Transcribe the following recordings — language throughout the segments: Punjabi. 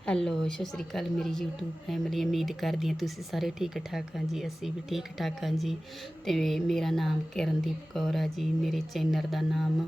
ਹੈਲੋ, ਸਤਿ ਸ਼੍ਰੀ ਅਕਾਲ ਮੇਰੀ YouTube ਫੈਮਿਲੀ ਉਮੀਦ ਕਰਦੀ ਹਾਂ ਤੁਸੀਂ ਸਾਰੇ ਠੀਕ ਠਾਕ ਹਾਂ ਜੀ, ਅਸੀਂ ਵੀ ਠੀਕ ਠਾਕ ਹਾਂ ਜੀ। ਤੇ ਮੇਰਾ ਨਾਮ ਕਿਰਨਦੀਪ ਕੌਰ ਆ ਜੀ, ਮੇਰੇ ਚੈਨਲ ਦਾ ਨਾਮ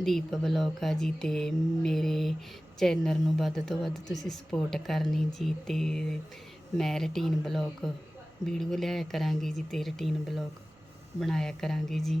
ਦੀਪ ਬਲੌਗ ਆ ਜੀ ਤੇ ਮੇਰੇ ਚੈਨਲ ਨੂੰ ਵੱਧ ਤੋਂ ਵੱਧ ਤੁਸੀਂ ਸਪੋਰਟ ਕਰਨੀ ਜੀ ਤੇ ਮੈਂ ਰੁਟੀਨ ਬਲੌਗ ਵੀਡੀਓ ਲਿਆਇਆ ਕਰਾਂਗੀ ਜੀ ਤੇ ਰੁਟੀਨ ਬਲੌਗ ਬਣਾਇਆ ਕਰਾਂਗੇ ਜੀ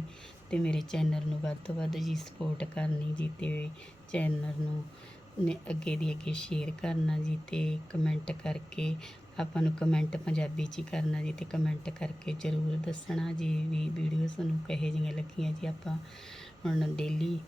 ਤੇ ਮੇਰੇ ਚੈਨਲ ਨੂੰ ਵੱਧ ਤੋਂ ਵੱਧ ਜੀ ਸਪੋਰਟ ਕਰਨੀ ਜੀ ਤੇ ਚੈਨਲ ਨੂੰ ਨੇ ਅੱਗੇ ਦੀ ਅੱਗੇ ਸ਼ੇਅਰ ਕਰਨਾ ਜੀ ਅਤੇ ਕਮੈਂਟ ਕਰਕੇ, ਆਪਾਂ ਨੂੰ ਕਮੈਂਟ ਪੰਜਾਬੀ ਚ ਹੀ ਕਰਨਾ ਜੀ ਅਤੇ ਕਮੈਂਟ ਕਰਕੇ ਜਰੂਰ ਦੱਸਣਾ ਜੀ ਵੀ ਵੀਡੀਓ ਤੁਹਾਨੂੰ ਕਹੇ ਜਿਹੀਆਂ ਲੱਗੀਆਂ ਜੀ ਆਪਾਂ ਹੁਣ ਡੇਲੀ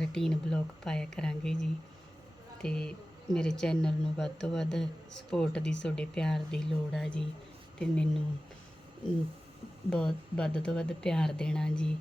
ਰੁਟੀਨ ਬਲੌਗ ਪਾਇਆ ਕਰਾਂਗੇ ਜੀ। ਅਤੇ ਮੇਰੇ ਚੈਨਲ ਨੂੰ ਵੱਧ ਤੋਂ ਵੱਧ ਸਪੋਰਟ ਦੀ ਤੁਹਾਡੇ ਪਿਆਰ ਦੀ ਲੋੜ ਆ ਜੀ ਅਤੇ ਮੈਨੂੰ ਬਹੁਤ ਵੱਧ ਤੋਂ ਵੱਧ ਪਿਆਰ ਦੇਣਾ ਜੀ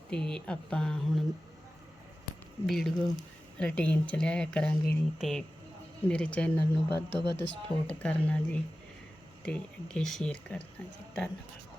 ਅਤੇ ਆਪਾਂ ਹੁਣ ਵੀਡੀਓ ਰੂਟੀਨ ਚ ਲਿਆਇਆ ਕਰਾਂਗੇ ਜੀ ਤੇ ਮੇਰੇ ਚੈਨਲ ਨੂੰ ਵੱਧ ਤੋਂ ਵੱਧ ਸਪੋਰਟ ਕਰਨਾ ਜੀ ਤੇ ਅੱਗੇ ਸ਼ੇਅਰ ਕਰਨਾ ਜੀ, ਧੰਨਵਾਦ।